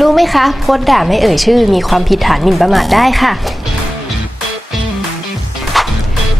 รู้ไหมคะโพสด่าไม่เอ่ยชื่อ มีความผิดฐานหมิ่นประมาทได้ค่ะ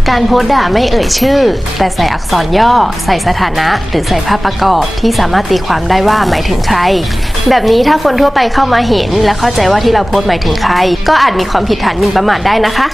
การโพสด่าไม่เอ่ยชื่อ แต่ใส่อักษรย่อ ใส่สถานะ หรือใส่ภาพประกอบที่สามารถตีความได้ว่าหมายถึงใคร แบบนี้ถ้าคนทั่วไปเข้ามาเห็น และเข้าใจว่าที่เราโพสหมายถึงใคร ก็อาจมีความผิดฐานหมิ่นประมาทได้นะคะ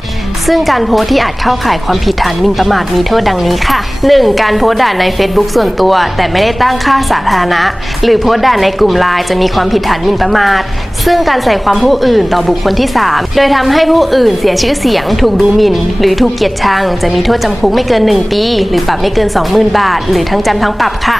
ซึ่งการโพสที่อาจเข้าข่ายความผิดฐานหมิ่นประมาทมีโทษดังนี้ค่ะ 1. การโพสต์ด่าใน Facebook ส่วนตัว แต่ไม่ได้ตั้งค่าสาธารณะ หรือโพสต์ด่าในกลุ่มไลน์จะมีความผิดฐานหมิ่นประมาท ซึ่งการใส่ความผู้อื่นต่อบุคคลที่ 3 โดยทำให้ผู้อื่นเสียชื่อเสียง ถูกดูหมิ่น หรือถูกเกียดชัง จะมีโทษจำคุกไม่เกิน 1 ปี หรือปรับไม่เกิน 20,000 บาท หรือทั้งจำทั้งปรับค่ะ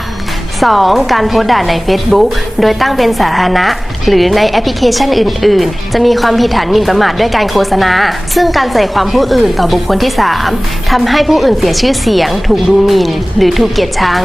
2. การโพสต์ด่าใน Facebook โดยตั้งเป็นสาธารณะ หรือในแอปพลิเคชันอื่น ๆ จะมีความผิดฐานหมิ่นประมาทด้วยการโฆษณา ซึ่งการใส่ความผู้อื่นต่อบุคคลที่ 3ทำให้ผู้อื่นเสียชื่อเสียง ถูกดูหมิ่น หรือถูกเกลียดชัง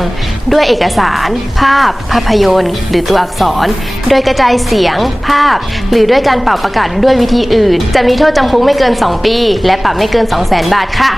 ด้วยเอกสาร ภาพ ภาพยนตร์ หรือตัวอักษร โดยกระจายเสียง ภาพ หรือด้วยการเป่าประกาศด้วยวิธีอื่น จะมีโทษจำคุกไม่เกิน 2 ปี และปรับไม่เกิน 200,000 บาทค่ะ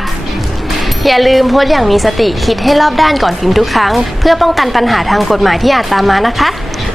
อย่าลืมโพสต์อย่างมีสติคิดให้รอบด้านก่อนพิมพ์ทุกครั้ง เพื่อป้องกันปัญหาทางกฎหมายที่อาจตามมานะคะ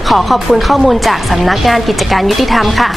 ขอขอบคุณข้อมูลจากสำนักงานกิจการยุติธรรมค่ะ